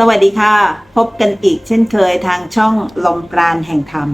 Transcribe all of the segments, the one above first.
สวัสดีค่ะ พบกันอีกเช่นเคยทางช่องลมปราณแห่งธรรม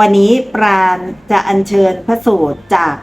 วันนี้ปราณจะอัญเชิญพระสูตรจาก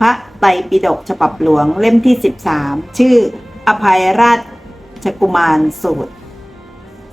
พระไตรปิฎกฉบับหลวงเล่มที่ 13 ชื่ออภัยราชกุมารสูตร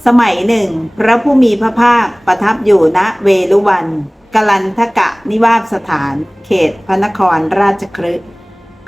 สมัยหนึ่ง พระผู้มีพระภาคประทับอยู่ณเวลุวันกลันทกะนิวาสสถาน เขตพระนครราชครึก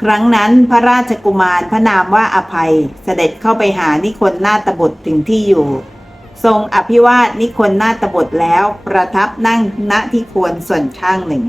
ครั้งนั้นพระราชกุมารพระนามว่าอภัยเสด็จเข้าไปหานิคนนาตบุตรถึงที่อยู่ ทรงอภิวาทนิคนนาตบุตรแล้วประทับนั่งณที่ควรส่วนข้างหนึ่ง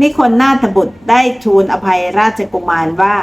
นิคนนาตบุตรได้ทูลอภัยราชกุมารว่า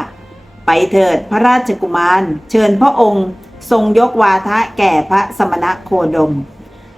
ไปเถิดพระราชกุมาร เชิญพระองค์ทรงยกวาทะแก่พระสมณะโคดม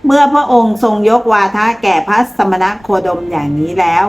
เมื่อพระองค์ทรงยกวาทะแก่พระสมณะโคดมอย่างนี้แล้ว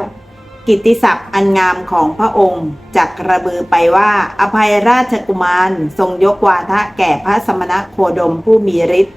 กิตติศัพท์อันงามของพระองค์จักกระบือไปว่า อภัยราชกุมารทรงยกวาทะแก่พระสมณะโคดมผู้มีฤทธิ์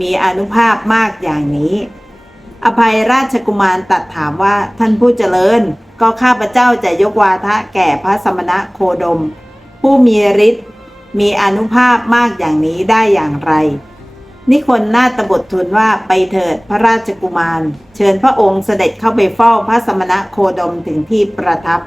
มีอนุภาพมากอย่างนี้ อภัยราชกุมารตัดถามว่าท่านผู้เจริญ ก็ข้าพเจ้าจะยกวาทะแก่พระสมณะโคดม ผู้มีฤทธิ์มีอนุภาพมากอย่างนี้ได้อย่างไร นิคนนาตบุตรทูลว่าไปเถิดพระราชกุมาร เชิญพระองค์เสด็จเข้าไปเฝ้าพระสมณะโคดมถึงที่ประทับ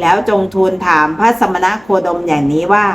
แล้วจงทูลถามพระสมณะโคดมอย่างนี้ว่า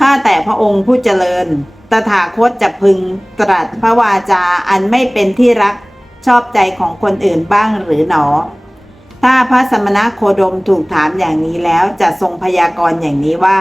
ข้าแต่พระองค์ผู้เจริญ ตถาคตจะพึงตรัสพระวาจาอันไม่เป็นที่รักชอบใจของคนอื่นบ้างหรือหนอ ถ้าพระสมณะโคดมถูกถามอย่างนี้แล้วจะทรงพยากรณ์อย่างนี้ว่า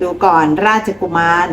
ดูก่อนราชกุมาร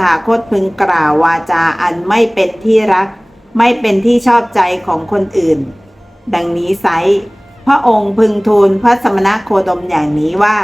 ถาคตพึงกล่าววาจาอันไม่เป็นที่รัก ไม่เป็นที่ชอบใจของคนอื่น ดังนี้ไซพระองค์พึงทูลพระสมณะโคดมอย่างนี้ว่า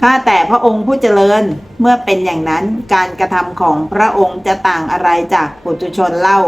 ข้าแต่พระองค์ผู้เจริญเมื่อเป็นอย่างนั้นการกระทำของพระองค์จะต่างอะไรจากปุถุชนเล่า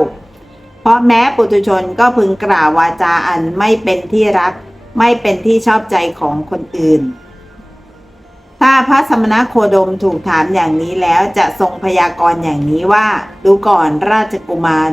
เพราะแม้ปุถุชนก็พึงกล่าววาจาอันไม่เป็นที่รัก ไม่เป็นที่ชอบใจของคนอื่น ถ้าพระสมณโคดมถูกถามอย่างนี้แล้วจะทรงพยากรณ์อย่างนี้ว่า ดูก่อนราชกุมาร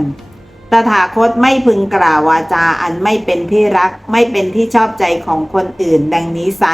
ตถาคตไม่พึงกล่าววาจาอันไม่เป็นที่รักไม่เป็นที่ชอบใจของคนอื่นดังนี้ไซ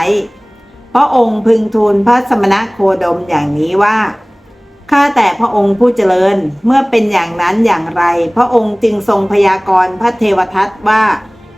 พระองค์พึงทูลพระสมณโคดมอย่างนี้ว่าข้าแต่พระองค์ผู้เจริญเมื่อเป็นอย่างนั้นอย่างไร พระองค์จึงทรงพยากรณ์พระเทวทัตว่า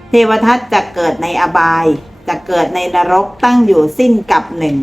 เทวทัตจะเกิดในอบาย จะเกิดในนรกตั้งอยู่สิ้นกับหนึ่ง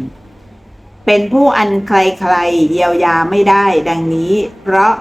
เป็นผู้อันใครๆเยียวยาไม่ได้ดังนี้ เพราะ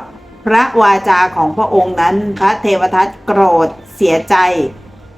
พระวาจาของพระองค์นั้นพระเทวทัตโกรธเสียใจ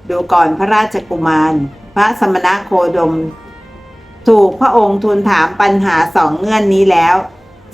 ดูก่อนพระราชกุมาร พระสมณะโคดม ถูกพระองค์ทูลถามปัญหาสองเงื่อนนี้แล้ว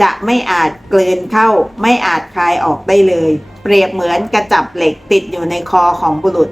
จะไม่อาจกลืนเข้าไม่อาจคลายออกได้เลย เปรียบเหมือนกระจับเหล็กติดอยู่ในคอของบุรุษ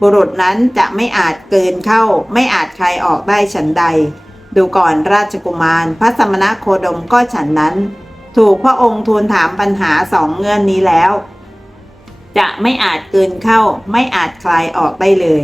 บุรุษนั้นจะไม่อาจกลืนเข้า ไม่อาจคลายออกได้ฉันใด ดูก่อนราชกุมาร พระสมณโคดมก็ฉันนั้น ถูกพระองค์ทูลถามปัญหาสองเงื่อนนี้แล้ว จะไม่อาจเกลืนเข้าไม่อาจคลายออกได้เลย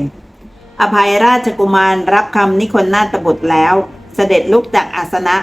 อภัยราชกุมารรับคำนิคนนาตบุตรแล้ว เสด็จลุกจากอาสนะ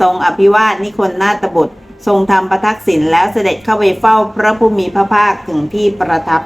ทรงอภิวาทนิคนนาตบุตร ทรงทำประทักษิณแล้วเสด็จเข้าไปเฝ้าพระผู้มีพระภาคถึงที่ประทับ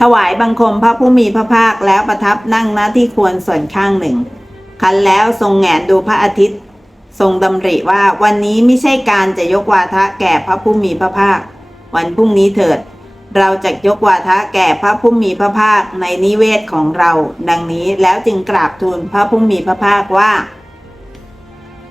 ถวายบังคมพระผู้มีพระภาคแล้วประทับนั่งณที่ควรส่วนข้างหนึ่ง คันแล้วทรงแหงนดูพระอาทิตย์ ทรงดำริว่าวันนี้ไม่ใช่การจะยกวาทะแก่พระผู้มีพระภาค วันพรุ่งนี้เถิด เราจะยกวาทะแก่พระผู้มีพระภาคในนิเวศของเรา ดังนี้แล้วจึงกราบทูลพระผู้มีพระภาคว่า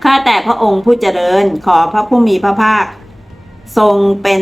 ข้าแต่พระองค์ผู้เจริญขอพระผู้มีพระภาค ทรงเป็น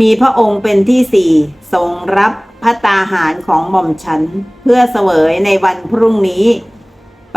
มีพระองค์เป็นที่สี่ทรงรับพระตาหารของหม่อมฉัน เพื่อเสวยในวันพรุ่งนี้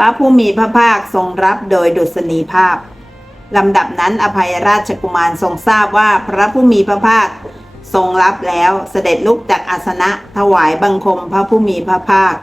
พระผู้มีพระภาคทรงรับโดยดุษณีภาพลำดับนั้นอภัยราชกุมารทรงทราบว่าพระผู้มีพระภาคทรงรับแล้วเสด็จลุกจากอาสนะถวายบังคมพระผู้มีพระภาค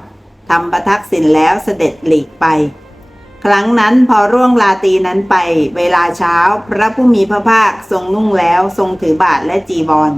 ทำประทักษิณแล้วเสด็จหลีกไป ครั้งนั้นพอร่วงลาตีนั้นไป เวลาเช้า พระผู้มีพระภาคทรงนุ่งแล้วทรงถือบาทและจีวร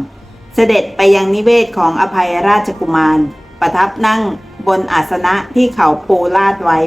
เสด็จไปยังนิเวศของอภัยราชกุมาร ประทับนั่งบนอาสนะที่เขาปูลาดไว้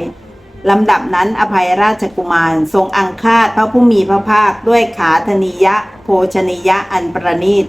ลำดับนั้นอภัยราชกุมารทรงอังคาดพระผู้มีพระภาคด้วยขาธนิยะ โภชนิยะอันประณีต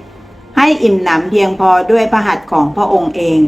ให้อิ่มหนำเพียงพอด้วยพระหัตถ์ของพระองค์เอง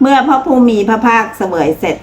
เมื่อพระผู้มีพระภาคเสวยเสร็จ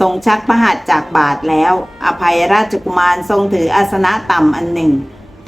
ทรงชักพระหัตถ์จากบาทแล้ว อภัยราชกุมารทรงถืออาสนะต่ำอันหนึ่ง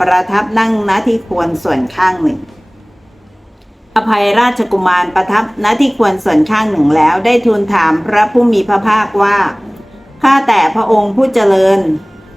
ประทับนั่งณที่ควรส่วนข้างหนึ่ง อภัยราชกุมารประทับณที่ควรส่วนข้างหนึ่งแล้วได้ทูลถามพระผู้มีพระภาคว่า ข้าแต่พระองค์ผู้เจริญ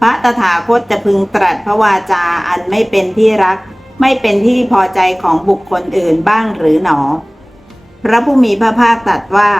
พระตถาคตจะพึงตรัสพระวาจาอันไม่เป็นที่รัก ไม่เป็นที่พอใจของบุคคลอื่นบ้างหรือหนอ พระผู้มีพระภาคตรัสว่า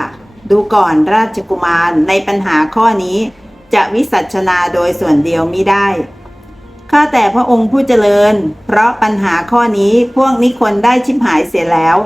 ดูก่อนราชกุมารในปัญหาข้อนี้จะวิสัชนาโดยส่วนเดียวมิได้ข้าแต่พระองค์ผู้เจริญ เพราะปัญหาข้อนี้พวกนิคนได้ชิบหายเสียแล้ว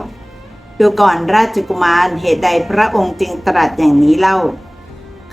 ดูก่อนราชกุมารเหตุใดพระองค์จึงตรัสอย่างนี้เล่า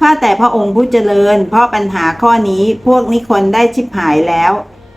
ข้าแต่พระองค์ผู้เจริญ เพราะปัญหาข้อนี้พวกนิคนได้ชิบหายแล้ว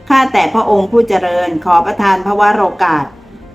ข้าแต่พระองค์ผู้เจริญขอประทานพระวโรกาส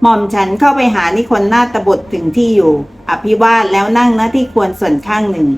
หม่อมฉันเข้าไปหานิคนนาตบุตรถึงที่อยู่ อภิวาทแล้วนั่งหน้าที่ควรส่วนข้างหนึ่ง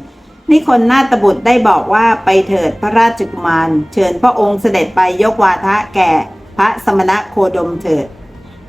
นิคนนาตบุตรได้บอกว่าไปเถิดพระราชกุมาร เชิญพระองค์เสด็จไปยกวาทะแก่พระสมณะโคดมเถิด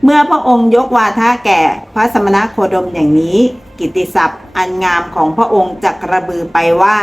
เมื่อพระองค์ยกวาทะแก่พระสมณะโคดมอย่างนี้ กิติศัพท์ อันงามของพระองค์จักระบือไปว่า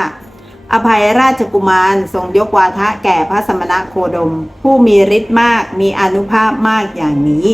อภัยราชกุมารทรงยกวาทะแก่พระสมณะโคดม ผู้มีฤทธิ์มากมีอนุภาพมากอย่างนี้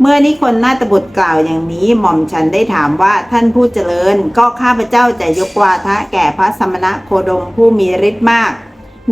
เมื่อนิคนนาตบุตรกล่าวอย่างนี้หม่อมฉันได้ถามว่าท่านผู้เจริญก็ข้าพเจ้าจะยกวาทะแก่พระสมณะโคดมผู้มีฤทธิ์มาก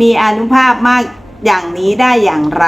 มีอนุภาพมากอย่างนี้ได้อย่างไร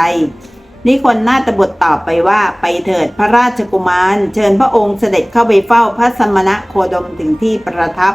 นิคนนาตบุตรตอบไปว่าไปเถิดพระราชกุมาร เชิญพระองค์เสด็จเข้าไปเฝ้าพระสมณะโคดมถึงที่ประทับ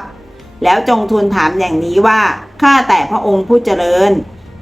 แล้วจงทูลถามอย่างนี้ว่าข้าแต่พระองค์ผู้เจริญ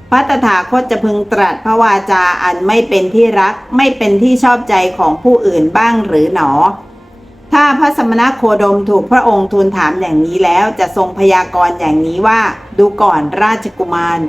พระตถาคตจะพึงตรัสพระวาจาอันไม่เป็นที่รักไม่เป็นที่ชอบใจของผู้อื่นบ้างหรือหนอ ถ้าพระสมณโคดมถูกพระองค์ทูลถามอย่างนี้แล้วจะทรงพยากรณ์อย่างนี้ว่า ดูก่อนราชกุมาร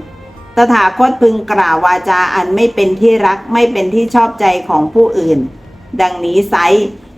ตถาคตพึงกล่าววาจาอันไม่เป็นที่รักไม่เป็นที่ชอบใจของผู้อื่น ดังนี้ไซ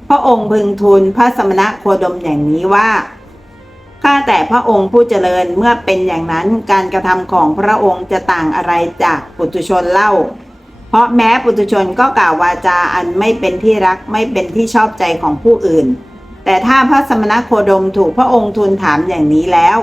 พระองค์พึงทูลพระสมณะโคดมอย่างนี้ว่าข้าแต่พระองค์ผู้เจริญเมื่อเป็นอย่างนั้นการกระทำของพระองค์จะต่างอะไรจากปุถุชนเล่า เพราะแม้ปุถุชนก็กล่าววาจาอันไม่เป็นที่รักไม่เป็นที่ชอบใจของผู้อื่น แต่ถ้าพระสมณโคดมถูกพระองค์ทูลถามอย่างนี้แล้ว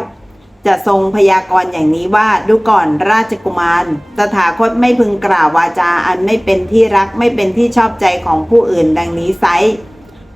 จะทรงพยากรณ์อย่างนี้ว่าดูก่อนราชกุมารตถาคตไม่พึงกล่าววาจาอันไม่เป็นที่รักไม่เป็นที่ชอบใจของผู้อื่นดังนี้ไซ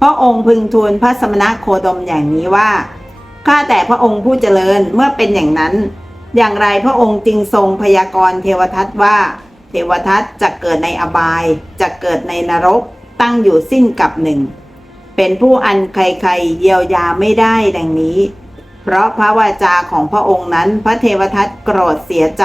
พระองค์พึงทูลพระสมณะโคดมอย่างนี้ว่าข้าแต่พระองค์ผู้เจริญเมื่อเป็นอย่างนั้น อย่างไรพระองค์จึงทรงพยากรณ์เทวทัตว่า เทวทัตจะเกิดในอบายจะเกิดในนรกตั้งอยู่สิ้นกับหนึ่งเป็นผู้อันใครๆเยียวยาไม่ได้ดังนี้ เพราะพระวาจาของพระองค์นั้นพระเทวทัตโกรธเสียใจ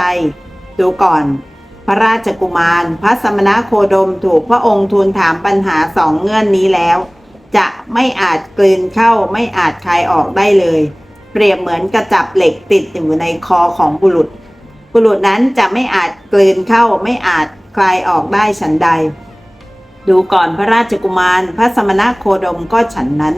ดูก่อน พระราชกุมาร พระสมณโคดมถูกพระองค์ทูลถามปัญหาสองเงื่อนนี้แล้ว จะไม่อาจกลืนเข้าไม่อาจคายออกได้เลย เปรียบเหมือนกระจับเหล็กติดอยู่ในคอของบุรุษ บุรุษนั้นจะไม่อาจกลืนเข้าไม่อาจคลายออกได้ฉันใด ดูก่อนพระราชกุมาร พระสมณโคดมก็ฉันนั้น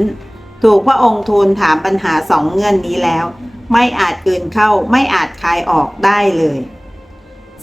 ถูกพระองค์ทูลถามปัญหาสองเงื่อนนี้แล้ว ไม่อาจกลืนเข้าไม่อาจคายออกได้เลย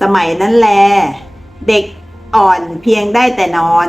สมัยนั้นแล เด็กอ่อนเพียงได้แต่นอน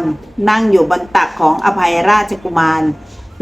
นั่งอยู่บนตักของอภัยราชกุมาร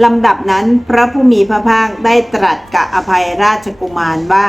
ลำดับนั้นพระผู้มีพระภาคได้ตรัสกับอภัยราชกุมารว่า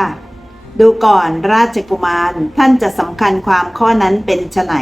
ดูก่อนราชกุมารท่านจะสำคัญความข้อนั้นเป็นไฉน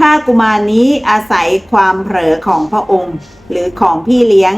ถ้ากุมารนี้อาศัยความเผลอของพระองค์ หรือของพี่เลี้ยง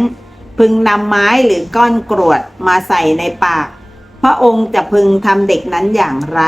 พึงนำไม้หรือก้อนกรวดมาใส่ในปาก พระองค์จะพึงทำเด็กนั้นอย่างไร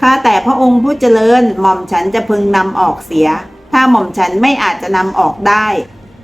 ข้าแต่พระองค์ผู้เจริญหม่อมฉันจะพึงนำออกเสีย ถ้าหม่อมฉันไม่อาจจะนำออกได้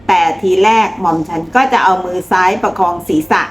แต่ทีแรกหม่อมฉันก็จะเอามือซ้ายประคองศีรษะ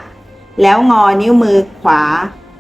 แล้วงอนิ้วมือขวา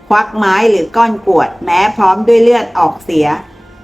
ควักไม้หรือก้อนกรวดแม้พร้อมด้วยเลือดออกเสีย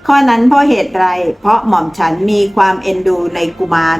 ข้อนั้นเพราะเหตุไร เพราะหม่อมฉันมีความเอ็นดูในกุมาร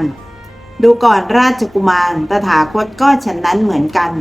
ดูก่อนราชกุมาร ตถาคตก็ฉันนั้นเหมือนกัน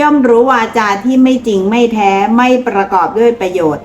ย่อมรู้วาจาที่ไม่จริงไม่แท้ไม่ประกอบด้วยประโยชน์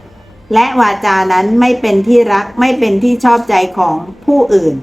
และวาจานั้นไม่เป็นที่รักไม่เป็นที่ชอบใจของผู้อื่น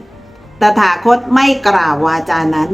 ตถาคตไม่กล่าววาจานั้น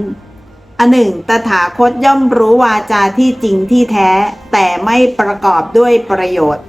อันหนึ่ง ตถาคตย่อมรู้วาจาที่จริงที่แท้ แต่ไม่ประกอบด้วยประโยชน์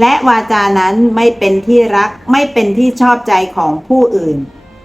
และวาจานั้นไม่เป็นที่รักไม่เป็นที่ชอบใจของผู้อื่น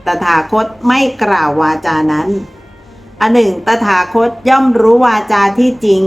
ตถาคตไม่กล่าววาจานั้น อันหนึ่ง ตถาคตย่อมรู้วาจาที่จริง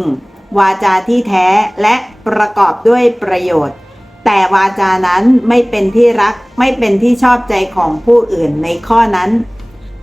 วาจาที่แท้และประกอบด้วยประโยชน์ แต่วาจานั้นไม่เป็นที่รักไม่เป็นที่ชอบใจของผู้อื่นในข้อนั้น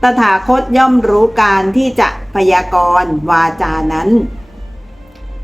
ตถาคตย่อมรู้การที่จะพยากรณ์วาจานั้น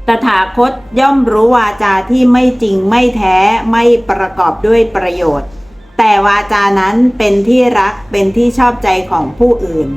ตถาคตย่อมรู้วาจาที่ไม่จริงไม่แท้ไม่ประกอบด้วยประโยชน์ แต่วาจานั้นเป็นที่รักเป็นที่ชอบใจของผู้อื่น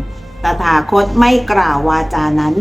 ตถาคตไม่กล่าววาจานั้น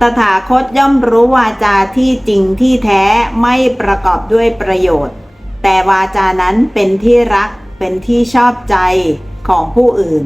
ตถาคตย่อมรู้วาจาที่จริงที่แท้ไม่ประกอบด้วยประโยชน์ แต่วาจานั้นเป็นที่รักเป็นที่ชอบใจของผู้อื่น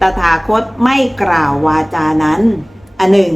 ตถาคตไม่กล่าววาจานั้น อันหนึ่ง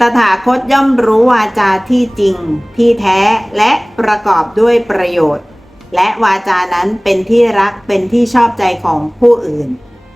ตถาคตย่อมรู้วาจาที่จริงที่แท้และประกอบด้วยประโยชน์ และวาจานั้นเป็นที่รักเป็นที่ชอบใจของผู้อื่น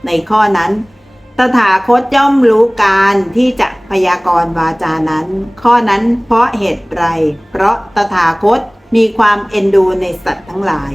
ในข้อนั้น ตถาคตย่อมรู้การที่จะพยากรณ์วาจานั้น ข้อนั้นเพราะเหตุไร เพราะตถาคตมีความเอ็นดูในสัตว์ทั้งหลาย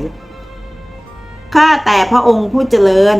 ข้าแต่พระองค์ผู้เจริญ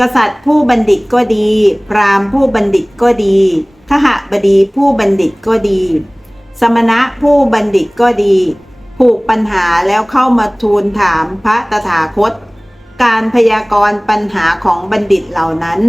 กษัตริย์ผู้บัณฑิตก็ดี พราหมณ์ผู้บัณฑิตก็ดีขหบดีผู้บัณฑิตก็ดี สมณะผู้บัณฑิตก็ดี ผูกปัญหาแล้วเข้ามาทูลถามพระตถาคต การพยากรณ์ปัญหาของบัณฑิตเหล่านั้น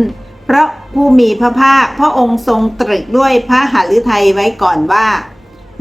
เพราะผู้มีพระภาคพระองค์ทรงตรึกด้วยพระหฤทัยไว้ก่อนว่า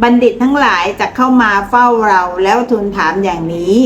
บัณฑิตทั้งหลายจะเข้ามาเฝ้าเราแล้วทูลถามอย่างนี้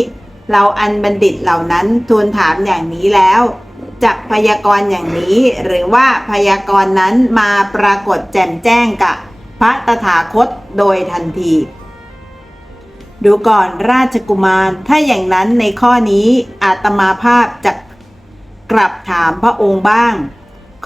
เราอันบัณฑิตเหล่านั้นทูลถามอย่างนี้แล้วจักพยากรณ์อย่างนี้หรือว่าพยากรณ์นั้นมาปรากฏแจ่มแจ้งกับพระตถาคตโดยทันที ดูก่อนราชกุมาร ถ้าอย่างนั้นในข้อนี้อาตมาภาพจะกลับถามพระองค์บ้าง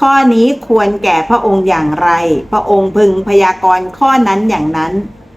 ข้อนี้ควรแก่พระองค์อย่างไร พระองค์พึงพยากรณ์ข้อนั้นอย่างนั้น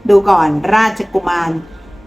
ดูก่อนราชกุมาร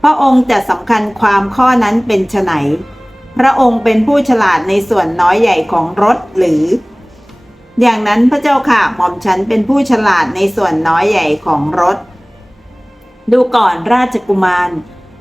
พระองค์จะสำคัญความข้อนั้นเป็นไนพระองค์เป็นผู้ฉลาดในส่วนน้อยใหญ่ของรถหรือ อย่างนั้นพระเจ้าค่ะหม่อมฉันเป็นผู้ฉลาดในส่วนน้อยใหญ่ของรถ ดูก่อนราชกุมาร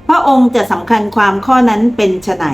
พระองค์จะสำคัญความข้อนั้นเป็นไฉน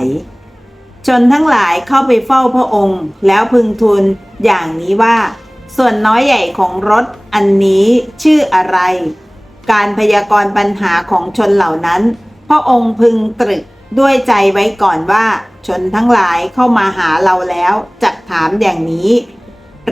ชนทั้งหลายเข้าไปเฝ้าพระองค์ แล้วพึงทูลอย่างนี้ว่า ส่วนน้อยใหญ่ของรถอันนี้ชื่ออะไร การพยากรณ์ปัญหาของชนเหล่านั้น พระองค์พึงตรึกด้วยใจไว้ก่อนว่า ชนทั้งหลายเข้ามาหาเราแล้วจักถามอย่างนี้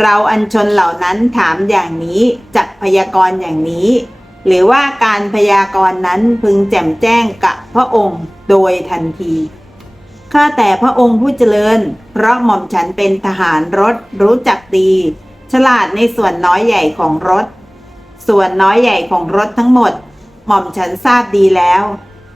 เราอันชนเหล่านั้นถามอย่างนี้จักพยากรณ์อย่างนี้ หรือว่าการพยากรณ์นั้นพึงแจ่มแจ้งกับพระองค์โดยทันทีข้าแต่พระองค์ผู้เจริญ เพราะหม่อมฉันเป็นทหารรถรู้จักดีฉลาดในส่วนน้อยใหญ่ของรถ ส่วนน้อยใหญ่ของรถทั้งหมด หม่อมฉันทราบดีแล้ว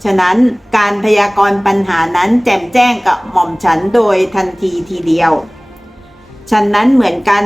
ฉะนั้นการพยากรณ์ปัญหานั้นแจ่มแจ้งกับหม่อมฉันโดยทันทีทีเดียวฉะนั้นเหมือนกัน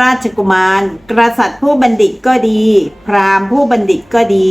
ราชกุมาร กษัตริย์ผู้บัณฑิตก็ดี พราหมณ์ผู้บัณฑิตก็ดี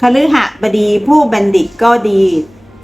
คฤหบดีผู้บัณฑิตก็ดี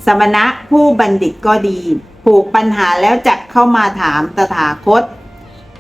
สมณะผู้บัณฑิตก็ดี ผูกปัญหาแล้วจักเข้ามาถามตถาคต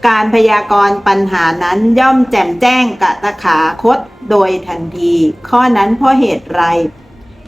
การพยากรณ์ปัญหานั้นย่อมแจ่มแจ้งกับตถาคตโดยทันที ข้อนั้นเพราะเหตุไร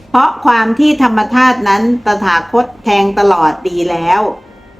เพราะความที่ธรรมธาตุนั้นตถาคตแทงตลอดดีแล้ว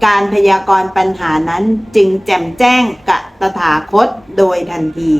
การพยากรณ์ปัญหานั้นจึงแจ่มแจ้งกับตถาคตโดยทันที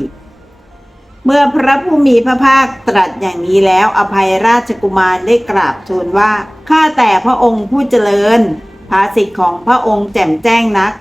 เมื่อพระผู้มีพระภาคตรัสอย่างนี้แล้วอภัยราชกุมารได้กราบทูลว่าข้าแต่พระองค์ผู้เจริญ ภาสิทธิ์ของพระองค์แจ่มแจ้งนัก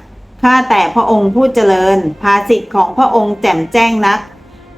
ข้าแต่พระองค์ผู้เจริญ ภาสิทธิ์ของพระองค์แจ่มแจ้งนัก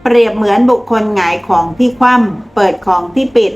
เปรียบเหมือนบุคคลหงายของที่คว่ำเปิดของที่ปิด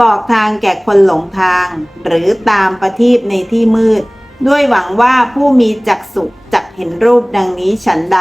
บอกทางแก่คนหลงทาง หรือตามประทีปในที่มืด ด้วยหวังว่าผู้มีจักษุจักเห็นรูปดังนี้ฉันใด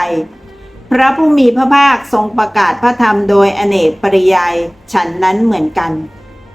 พระผู้มีพระภาคทรงประกาศพระธรรมโดยอเนกปริยายฉันนั้นเหมือนกัน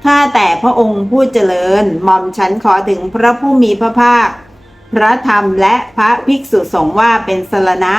ข้าแต่พระองค์ผู้เจริญหม่อมฉันขอถึงพระผู้มีพระภาค พระธรรมและพระภิกษุสงฆ์ว่าเป็นสรณะ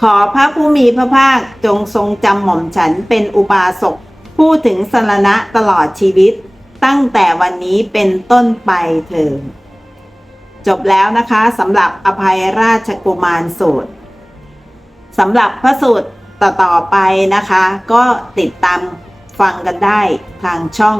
ขอพระผู้มีพระภาคจงทรงจำหม่อมฉันเป็นอุบาสกผู้ถึงสรณะตลอดชีวิต ตั้งแต่วันนี้เป็นต้นไปเถิด จบแล้วนะคะสำหรับอภัยราชกุมารสูตรสำหรับพระสูตรต่อๆไปนะคะ ก็ติดตามฟังกันได้ทางช่อง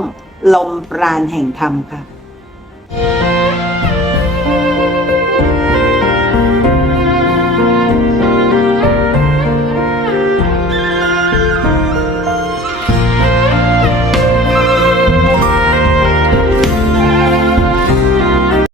ลมปราณแห่งธรรมค่ะ